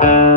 Bye.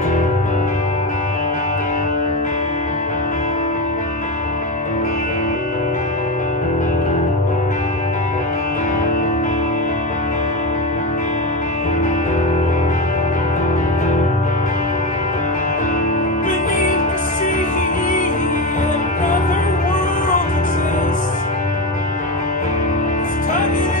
I need.